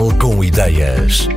Portugal com ideias.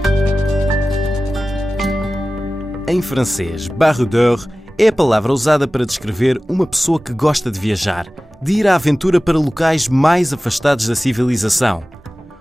Em francês, baroudeur é a palavra usada para descrever uma pessoa que gosta de viajar, de ir à aventura para locais mais afastados da civilização.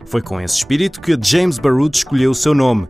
Foi com esse espírito que James Baroud escolheu o seu nome.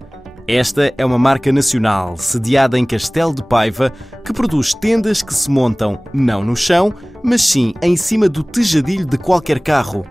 Esta é uma marca nacional, sediada em Castelo de Paiva, que produz tendas que se montam não no chão, mas sim em cima do tejadilho de qualquer carro.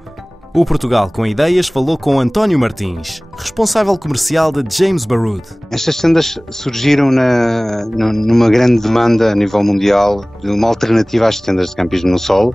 O Portugal com Ideias falou com António Martins, responsável comercial da James Baroud. Estas tendas surgiram na, numa grande demanda a nível mundial de uma alternativa às tendas de campismo no solo.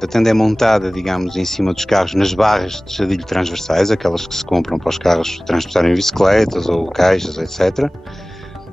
A tenda é montada, digamos, em cima dos carros nas barras de jadilho transversais, aquelas que se compram para os carros transportarem bicicletas ou caixas, etc.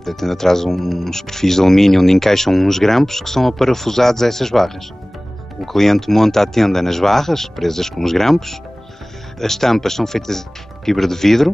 A tenda traz uns perfis de alumínio onde encaixam uns grampos que são aparafusados a essas barras. O cliente monta a tenda nas barras, presas com os grampos. As tampas são feitas de fibra de vidro.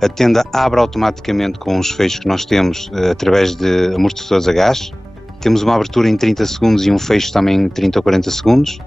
A tenda abre automaticamente com os fechos que nós temos uh, através de amortecedores a gás. Temos uma abertura em 30 segundos e um fecho também em 30 ou 40 segundos.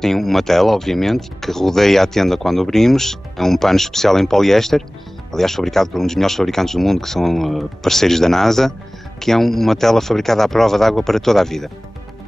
Tem uma tela, obviamente, que rodeia a tenda quando abrimos. É um pano especial em poliéster, aliás, fabricado por um dos melhores fabricantes do mundo, que são uh, parceiros da NASA, que é um, uma tela fabricada à prova de água para toda a vida.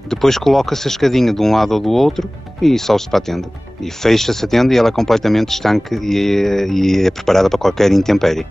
Depois coloca-se a escadinha de um lado ou do outro e sobe-se para a tenda. E fecha-se a tenda e ela é completamente estanque e, e é preparada para qualquer intempérie.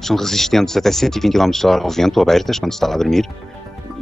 São resistentes até 120 km ao vento, abertas, quando se está lá a dormir.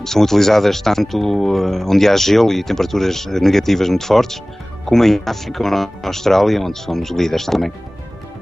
São utilizadas tanto eh, onde há gelo e temperaturas negativas muito fortes, como em África ou na Austrália, onde somos líderes também.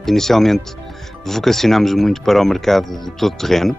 Inicialmente vocacionamos muito para o mercado de todo terreno,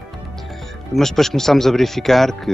mas depois começámos a verificar que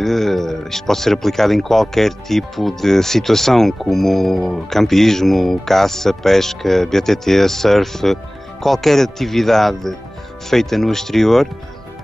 isto pode ser aplicado em qualquer tipo de situação, como campismo, caça, pesca, BTT, surf, qualquer atividade feita no exterior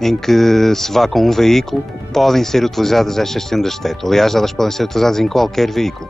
em que se vá com um veículo, podem ser utilizadas estas tendas de teto. Aliás, elas podem ser utilizadas em qualquer veículo.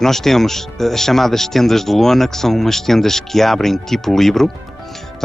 Nós temos as chamadas tendas de lona, que são umas tendas que abrem tipo livro,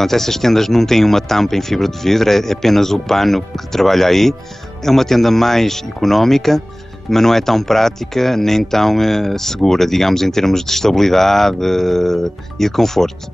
Portanto, essas tendas não têm uma tampa em fibra de vidro, é apenas o pano que trabalha aí. É uma tenda mais económica, mas não é tão prática nem tão uh, segura, digamos, em termos de estabilidade uh, e de conforto.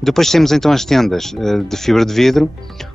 Depois temos então as tendas uh, de fibra de vidro,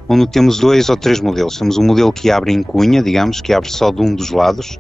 onde temos dois ou três modelos. Temos um modelo que abre em cunha, digamos, que abre só de um dos lados.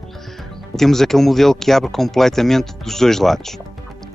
Temos aquele modelo que abre completamente dos dois lados.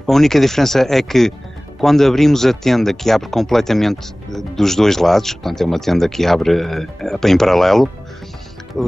A única diferença é que quando abrimos a tenda que abre completamente eh, dos dois lados, portanto é uma tenda que abre eh, em paralelo,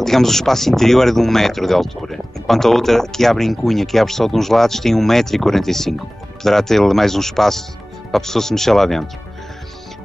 digamos o espaço interior é de um metro de altura, enquanto a outra que abre em cunha, que abre só de uns lados, tem um metro e quarenta e cinco. Poderá ter mais um espaço para a pessoa se mexer lá dentro.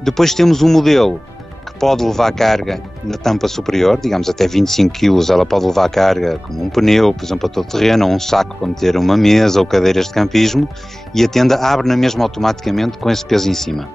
Depois temos um modelo pode levar carga na tampa superior, digamos até 25 kg, ela pode levar carga como um pneu, por exemplo, para todo terreno, ou um saco para meter uma mesa ou cadeiras de campismo, e a tenda abre na mesma automaticamente com esse peso em cima.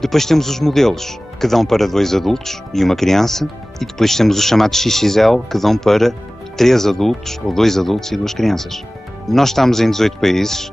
Depois temos os modelos que dão para dois adultos e uma criança, e depois temos os chamados XXL que dão para três adultos ou dois adultos e duas crianças. Nós estamos em 18 países,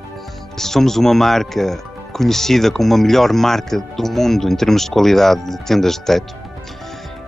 somos uma marca conhecida como a melhor marca do mundo em termos de qualidade de tendas de teto,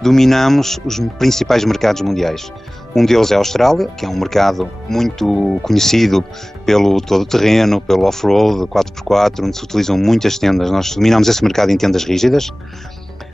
dominamos os principais mercados mundiais. Um deles é a Austrália, que é um mercado muito conhecido pelo todo terreno, pelo off-road 4x4, onde se utilizam muitas tendas. Nós dominamos esse mercado em tendas rígidas.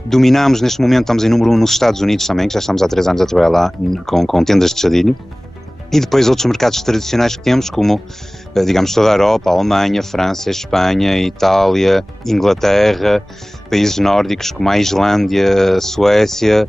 Dominamos, neste momento, estamos em número 1 um nos Estados Unidos também, que já estamos há 3 anos a trabalhar lá com, com tendas de chadilho. E depois outros mercados tradicionais que temos, como eh, digamos toda a Europa, a Alemanha, França, Espanha, Itália, Inglaterra, países nórdicos como a Islândia, a Suécia,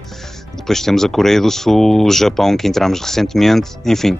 depois temos a Coreia do Sul, o Japão que entramos recentemente, enfim.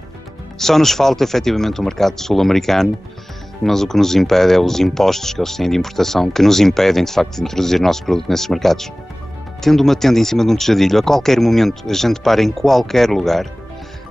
Só nos falta efetivamente o mercado sul-americano, mas o que nos impede é os impostos que eles têm de importação, que nos impedem de facto de introduzir o nosso produto nesses mercados. Tendo uma tenda em cima de um tejadilho, a qualquer momento a gente para em qualquer lugar,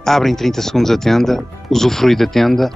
abre em 30 segundos a tenda, usufrui da tenda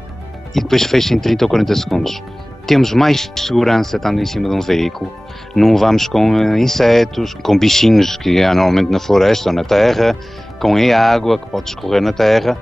e depois fecha em 30 ou 40 segundos. Temos mais segurança estando em cima de um veículo, não vamos com uh, insetos, com bichinhos que há normalmente na floresta ou na terra, com a água que pode escorrer na terra.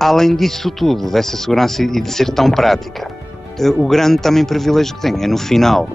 Além disso tudo, dessa segurança e de ser tão prática, uh, o grande também privilégio que tem é no final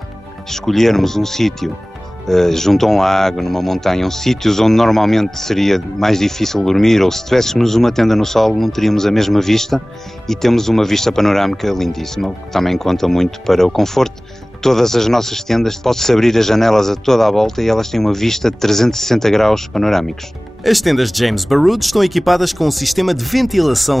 escolhermos um sítio uh, junto a um lago, numa montanha, um sítios onde normalmente seria mais difícil dormir, ou se tivéssemos uma tenda no solo não teríamos a mesma vista e temos uma vista panorâmica lindíssima, o que também conta muito para o conforto todas as nossas tendas, pode-se abrir as janelas a toda a volta e elas têm uma vista de 360 graus panorâmicos. As tendas James Baruch estão equipadas com um sistema de ventilação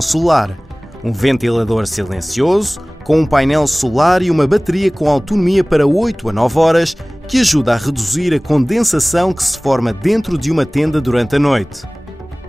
solar, um ventilador silencioso, com um painel solar e uma bateria com autonomia para 8 a 9 horas, que ajuda a reduzir a condensação que se forma dentro de uma tenda durante a noite.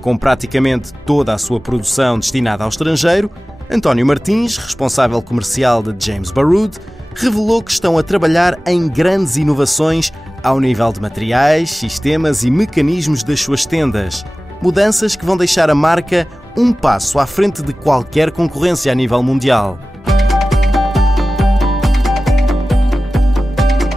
Com praticamente toda a sua produção destinada ao estrangeiro, António Martins, responsável comercial de James Baruch, revelou que estão a trabalhar em grandes inovações ao nível de materiais, sistemas e mecanismos das suas tendas. Mudanças que vão deixar a marca um passo à frente de qualquer concorrência a nível mundial.